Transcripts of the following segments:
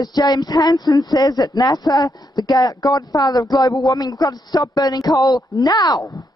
as James Hansen says at NASA, the godfather of global warming, we've got to stop burning coal now.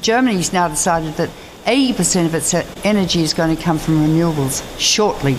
Germany's now decided that 80% of its uh, energy is going to come from renewables shortly.